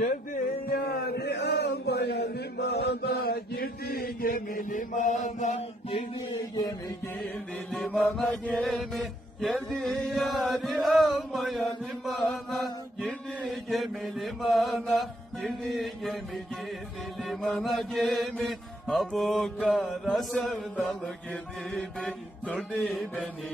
Geldi yari almaya limana Girdi gemi limana Girdi gemi girdi limana gemi. Geldi yari almaya limana Girdi gemi limana Girdi gemi girdi limana gemi. Ha bu kara sevdalı girdi bir Turdi beni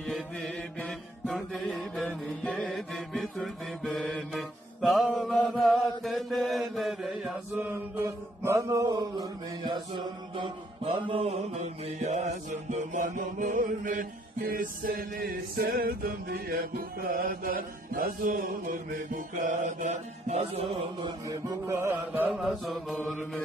yedi bir Turdi beni yedi bir Turdi beni Dağlara tepelere yazıldı Man olur mu yazıldı Man olur mu yazıldı Man olur mu Kız seni sevdim diye bu kadar. Az olur mu bu kadar? Az olur mu bu kadar? Az olur mu?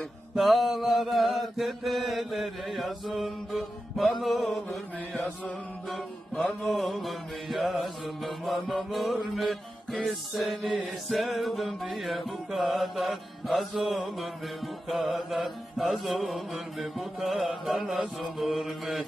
Dağlara tepelere yazıldı. Man olur mu yazıldı? Man olur mu yazıldı? Man olur mu? Kız seni sevdim diye bu kadar. Az olur mu bu kadar? Az olur mu bu kadar? Az olur mu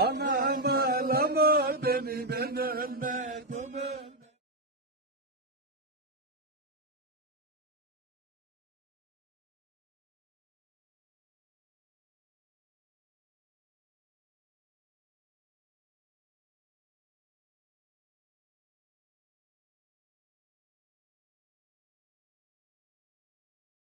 Ana amal amal.